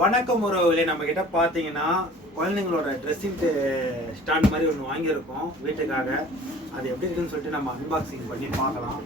வணக்கம் உறவுகளே நம்ம கிட்ட பார்த்தீங்கன்னா குழந்தைங்களோட ட்ரெஸ்ஸிங் ஸ்டாண்ட் மாதிரி ஒன்று வாங்கியிருக்கோம் வீட்டுக்காக. அது எப்படி இருக்குன்னு சொல்லிட்டு நம்ம அன்பாக்சிங் பண்ணி பார்க்கலாம்.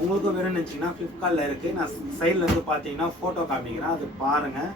உங்களுக்கும் வேணும்னு நினச்சிங்கன்னா ஃப்ளிப்கார்ட்டில் இருக்குது நான் சைடில் வந்து பார்த்தீங்கன்னா ஃபோட்டோ காமிக்கிறேன். அது பாருங்கள்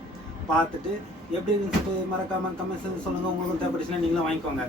பார்த்துட்டு எப்படி இருக்குன்னு சொல்லிட்டு மறக்காம கமெண்ட்ஸ் சொல்லுங்கள் உங்களுக்கு தேவைப்படுச்சுன்னா நீங்களும் வாங்கிக்கோங்க.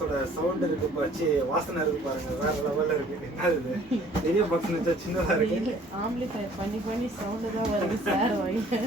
பாக்ஸோட சவுண்ட் இருக்கு பாச்சு. வாசனை இருக்கு பாருங்க. வேற லெவல்ல இருக்கு. என்னது இது? பெரிய பாக்ஸ் நினைச்சா சின்னதா இருக்கு. ஆம்பிளிஃபை பண்ணி பண்ணி சவுண்டு தான் வருது சார் வாங்க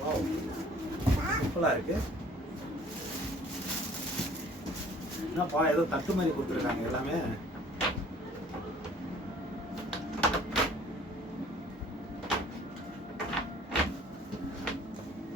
வாவ் இருக்கு. என்னப்பா ஏதோ தட்டு மாதிரி கொடுத்துருக்காங்க எல்லாமே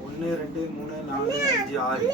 ஒன்று ரெண்டு மூணு நாலு அஞ்சு ஆறு.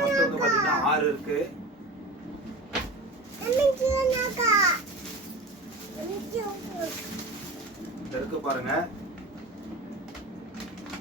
மொத்தம் பார்த்தீங்கன்னா ஆறு இருக்கு. இருக்கு பாருங்க.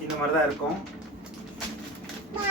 இந்த மாதிரி தான் இருக்கும்.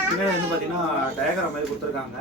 பின்னாடி வந்து பார்த்தீங்கன்னா டயக்ராம் மாதிரி கொடுத்துருக்காங்க.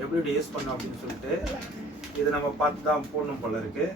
எப்படி இப்படி யூஸ் பண்ணோம் அப்படின்னு சொல்லிட்டு. இது நம்ம பார்த்து தான் போடணும் போல இருக்கு.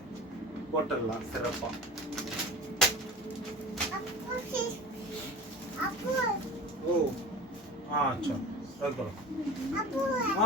போட்டுடலாம் சிறப்பாக ஓ. আচ্ছা রাখ করো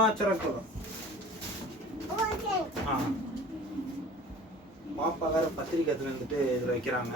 আচ্ছা রাখ করো பாப்பா வேற பத்திரிக்கை எடுத்துட்டு வந்துட்டு இதில் வைக்கிறாங்க.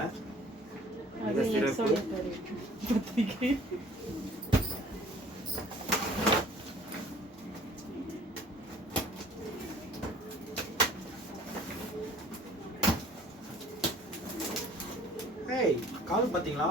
ஏய் கால் பார்த்தீங்களா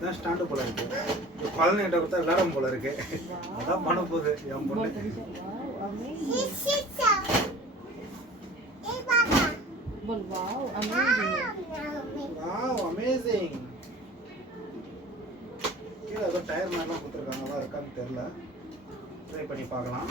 இதான் ஸ்டாண்டு போல இருக்கு. குழந்தை கிட்ட கொடுத்தா விளாடும் போல இருக்கு. அதான் பண்ண போகுது என் பொண்ணு. Wow, amazing. கீழே ஏதோ டயர் மாதிரிலாம் கொடுத்துருக்காங்களா இருக்கான்னு தெரில ட்ரை பண்ணி பார்க்கலாம்.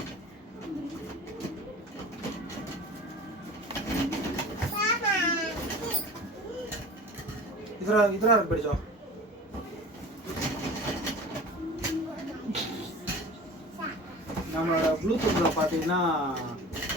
இதரா இதரா இருக்கு படிச்சோம் நம்மளோட ப்ளூடூத்தில் பார்த்தீங்கன்னா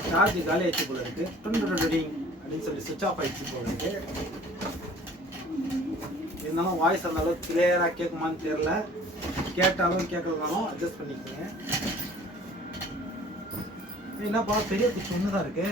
சார்ஜ் காலி ஆயிடுச்சு போல இருக்கு. அப்படின்னு சொல்லி சுவிச் ஆஃப் ஆயிடுச்சு போல இருக்கு. இருந்தாலும் வாய்ஸ் அந்த அளவுக்கு கிளியராக கேட்குமான்னு தெரியல. கேட்டாலும் கேட்கலனாலும் அட்ஜஸ்ட் பண்ணிக்கோங்க. என்னப்பா பெரிய குச்சி ஒன்று தான் இருக்கு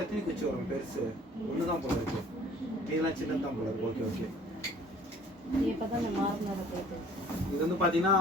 எத்தனை குச்சி வரும் பெருசு? ஒன்று தான் போல இருக்கு. இதெல்லாம் சின்னது தான் போல இருக்கு. ஓகே ஓகே இது வந்து பார்த்தீங்கன்னா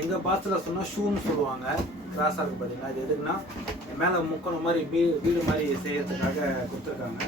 எங்கள் பாசத்தில் சொன்னால் ஷூன்னு சொல்லுவாங்க. கிராஸாக இருக்குது பார்த்தீங்கன்னா இது எதுக்குன்னா மேலே முக்கணும் மாதிரி வீடு வீடு மாதிரி செய்யறதுக்காக கொடுத்துருக்காங்க.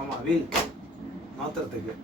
ஆமா வீல். மாத்துறதுக்கு.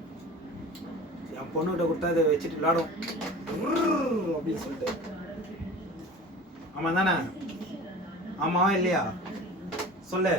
என் பொண்ணுகிட்ட கொடுத்தா இதை வச்சுட்டு விளாடும். அப்படின்னு சொல்லிட்டு. ஆமாம் தானே? ஆமாவா இல்லையா? சொல்லு.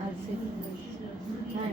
அது சரி. हाय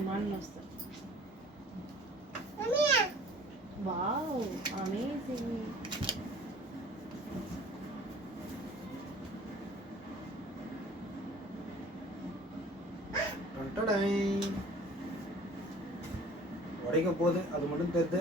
உடைக்கும் போது அது மட்டும் தெரிது.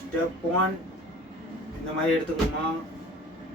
ஸ்டெப் ஒன் இந்த மாதிரி எடுத்துக்கணுமா?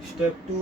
ஸ்டெப் டூ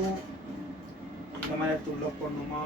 இந்த மாதிரி எடுத்து உள்ள பண்ணுமா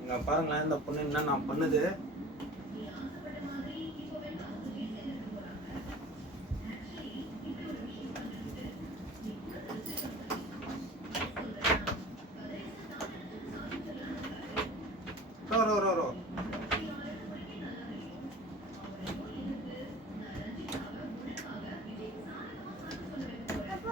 இங்கே பாருங்களேன் இந்த பொண்ணு என்ன நான் பண்ணுது.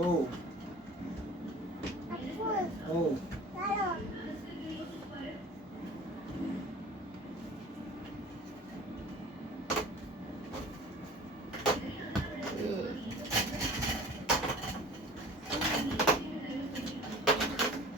ஓ. ஓ.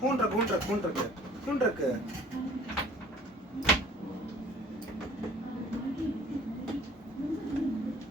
கூன் இருக்கு கூன் இருக்கு கூன் இருக்கு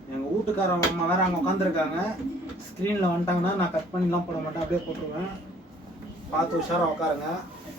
எங்க வீட்டுக்காரன் அம்மா வேற அங்க உட்காந்துருக்காங்க ஸ்க்ரீனில் வந்துட்டாங்கன்னா நான் கட் பண்ணிலாம் போட மாட்டேன். அப்படியே போட்டுருவேன். பார்த்து உஷாராக உட்காருங்க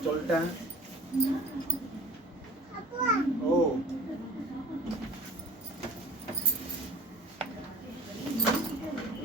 சொல்லிட்டேன். ஓ.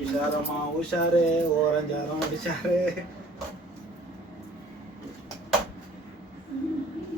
உஷாரமா உஷாரு ஓரஞ்சாரம் உஷாரு.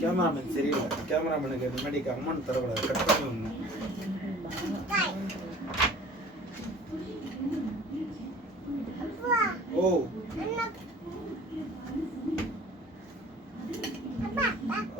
கேமராமேன் சரியில்லை. கேமராமேனுக்கு முன்னாடி அம்மன் தரக்கூடாது. கட் பண்ணி விடணும் ஓ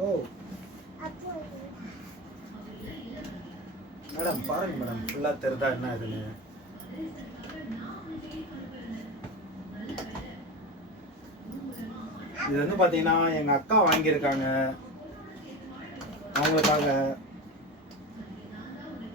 ஓ மேடம் பாருங்க மேடம் ஃபுல்லாக தெரிதா என்ன இதுன்னு? இது வந்து பார்த்தீங்கன்னா எங்கள் அக்கா வாங்கியிருக்காங்க. அவங்களுக்காக.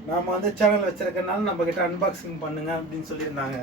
நாம வந்து சேனல் வச்சிருக்கனால நம்ம அன்பாக்சிங் பண்ணுங்க அப்படின்னு சொல்லியிருந்தாங்க.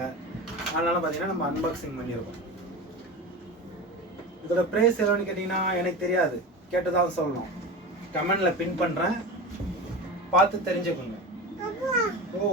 அதனால பார்த்தீங்கன்னா நம்ம அன்பாக்சிங் பண்ணியிருக்கோம். இதோட ப்ரைஸ் எவ்வளோன்னு கேட்டிங்கன்னா எனக்கு தெரியாது. கேட்டு தான் சொல்லணும் கமெண்டில் பின் பண்ணுறேன் பார்த்து தெரிஞ்சுக்கோங்க. ஓ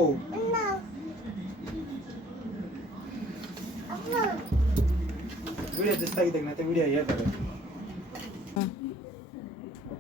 வீடியೋ ಜಸ್ಟ್ ಆಗಿದೆ ಮತ್ತೆ ವಿಡಿಯೋ ಹೇಳ್ತಾರೆ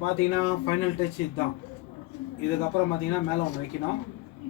பார்த்தீங்கன்னா ஃபைனல் டச் இதுதான் இதுக்கப்புறம் பார்த்தீங்கன்னா மேலே ஒன்று வைக்கணும்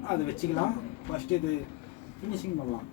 அது வச்சுக்கலாம் ஃபஸ்ட்டு இது ஃபினிஷிங் பண்ணலாம்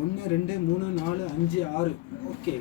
ஒன்று ரெண்டு மூணு நாலு அஞ்சு ஆறு ஓகே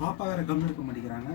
பாப்பா வேறு கம்மி இருக்க மாட்டேங்கிறாங்க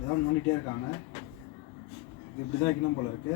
ஏதாவது நோண்டிகிட்டே இருக்காங்க. இது இப்படி தான் வைக்கணும் போல இருக்கு.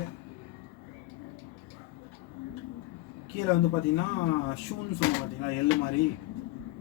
கீழே வந்து பார்த்தீங்கன்னா ஷூன்னு சொல்லுவோம் பார்த்தீங்களா எள்ளு மாதிரி.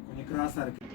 கொஞ்சம் கிராஸாக இருக்கு.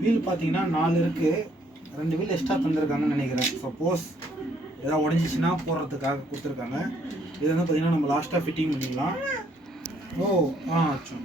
வீல் பார்த்தீங்கன்னா நாலு இருக்கு. ரெண்டு வீல் எக்ஸ்ட்ரா தந்திருக்காங்கன்னு நினைக்கிறேன். சப்போஸ் ஏதாவது உடஞ்சிச்சின்னா போடுறதுக்காக கொடுத்துருக்காங்க. இது வந்து பார்த்தீங்கன்னா நம்ம லாஸ்ட்டாக ஃபிட்டிங் பண்ணிக்கலாம் ஓ ஆ அச்சோ.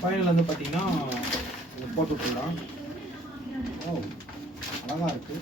ஃபைனல் வந்து பார்த்தீங்கன்னா இது போட்டு விட்டுலாம் ஓ அழகாக இருக்குது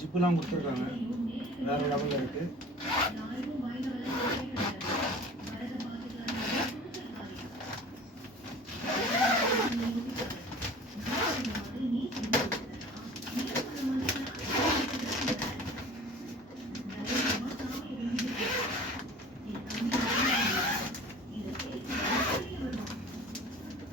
ஜிப்புலாம் கொடுத்துருக்காங்க. வேறு லெவலில் இருக்குது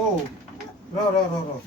Oh, no, no, no, no.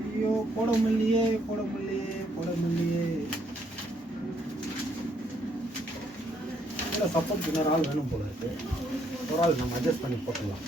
ஐயோ போட முடியலையே போட முடியலையே போட முடியலையே சப்போர்ட் இன்னொரு ஆள் வேணும் போல இருக்கு. ஒரு ஆள் நம்ம அட்ஜஸ்ட் பண்ணி போட்டுடலாம்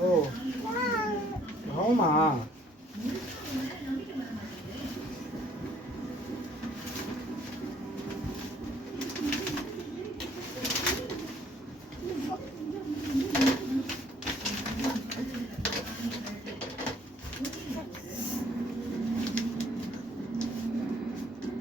ஓ ஆமா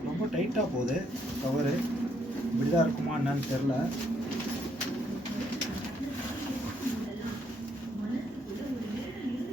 ரொம்ப டைட்டாக போகுது கவரு இப்படிதான் இருக்குமா என்னன்னு தெரில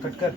कट कर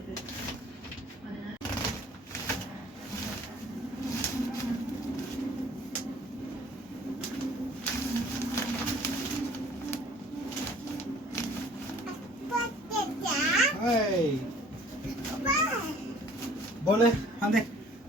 બોલે આંદે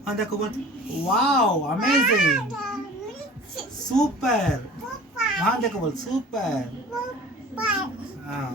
આંદે કોબલ વાવ અમેઝિંગ સુપર આંદે કોબલ સુપર હા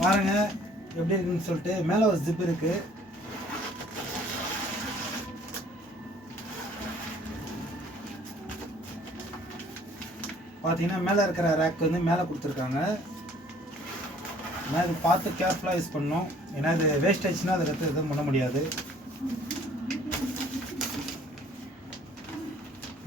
பாருங்க எப்படி இருக்குன்னு சொல்லிட்டு மேலே ஒரு ஜிப் இருக்கு. பார்த்தீங்கன்னா மேலே இருக்கிற ரேக் வந்து மேலே கொடுத்துருக்காங்க. ஏன்னா இது பார்த்து கேர்ஃபுல்லாக யூஸ் பண்ணணும். ஏன்னா இது வேஸ்ட் வேஸ்டேஜ்னால் அதை எடுத்து எதுவும் பண்ண முடியாது.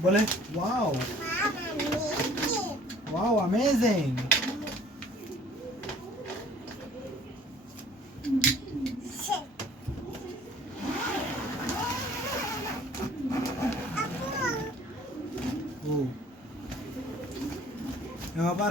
போலே. வாவ் வாவ் அமேசிங்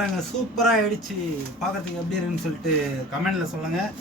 இவங்க சூப்பராக ஆயிடுச்சு. பார்க்கறதுக்கு எப்படி இருக்குன்னு சொல்லிட்டு கமெண்டில் சொல்லுங்கள்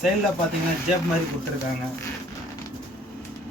சைடில் பார்த்தீங்கன்னா ஜேப் மாதிரி கொடுத்துருக்காங்க.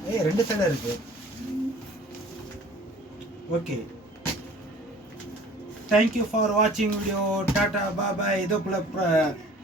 ஏய் ரெண்டு சைடாக இருக்கு. ஓகே. தேங்க்யூ ஃபார் வாட்சிங் வீடியோ டாட்டா பாபாய் இதோ போல்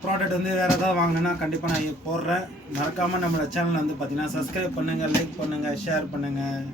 ப்ராடக்ட் வந்து வேறு ஏதாவது வாங்கினா கண்டிப்பாக நான் போடுறேன். மறக்காமல் நம்மளோட சேனல் வந்து பார்த்தீங்கன்னா சப்ஸ்கிரைப் பண்ணுங்கள் லைக் பண்ணுங்கள் ஷேர் பண்ணுங்கள்